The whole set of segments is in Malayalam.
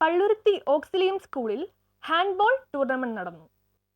Palluruthy Auxilium സ്കൂളിൽ ഹാൻഡ്ബോൾ ടൂർണമെന്റ് നടന്നു.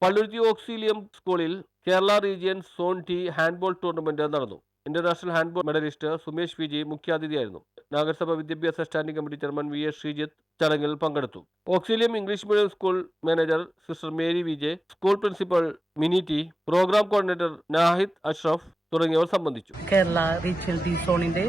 പള്ളുരുത്തി ഓക്സിലിയം സ്കൂളിൽ Kerala region zone T handball tournament നടന്നു. International handball medalist Sumesh Viji മുഖ്യാതിഥിയായിരുന്നു. നഗരസഭ വിദ്യാഭ്യാസ standing committee chairman V S Sreejith ചടങ്ങിൽ പങ്കെടുത്തു. Auxilium English medium school manager sister Mary Vijay school principal Mini T programme coordinator Nahid Ashraf തുടങ്ങിയവർ സംബന്ധിച്ചു. കേരള റീജിയൽ ഡി സോണിന്റെ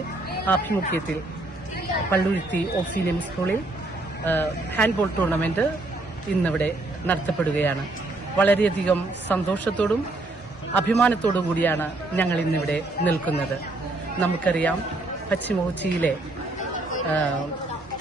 ആഭിമുഖ്യത്തിൽ പള്ളുരുത്തി ഓക്സിലിയം സ്കൂളിൽ ഹാൻഡ്ബോൾ ടൂർണമെന്റ് ഇന്നിവിടെ നടത്തപ്പെടുകയാണ്. വളരെയധികം സന്തോഷത്തോടും അഭിമാനത്തോടും കൂടിയാണ് ഞങ്ങൾ ഇന്നിവിടെ നിൽക്കുന്നത്. നമുക്കറിയാം പശ്ചിമ കൊച്ചിയിലെ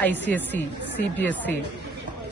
I C S C C B S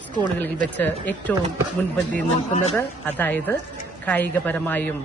സ്കൂളുകളിൽ വെച്ച് ഏറ്റവും മുൻപന്തിയിൽ നിൽക്കുന്നത്. അതായത് കായികപരമായും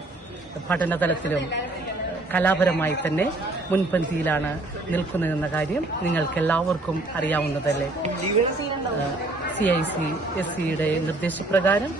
പഠനതലത്തിലും കലാപരമായി തന്നെ മുൻപന്തിയിലാണ് നിൽക്കുന്നതെന്ന കാര്യം നിങ്ങൾക്ക് എല്ലാവർക്കും അറിയാവുന്നതല്ലേ? സി ഐ സി എസ് സിയുടെ നിർദ്ദേശപ്രകാരം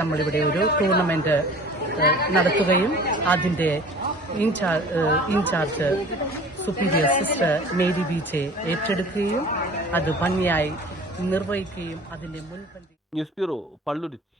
നമ്മളിവിടെ ഒരു ടൂർണമെന്റ് നടത്തുകയും അതിന്റെ incharge incharge superior sister Mary Beeche ഏറ്റെടുക്കുകയും അത് ഭംഗിയായി നിർവഹിക്കുകയും അതിന്റെ മുൻപന്തി ന്യൂസ് ബ്യൂറോ പള്ളുരുത്തി.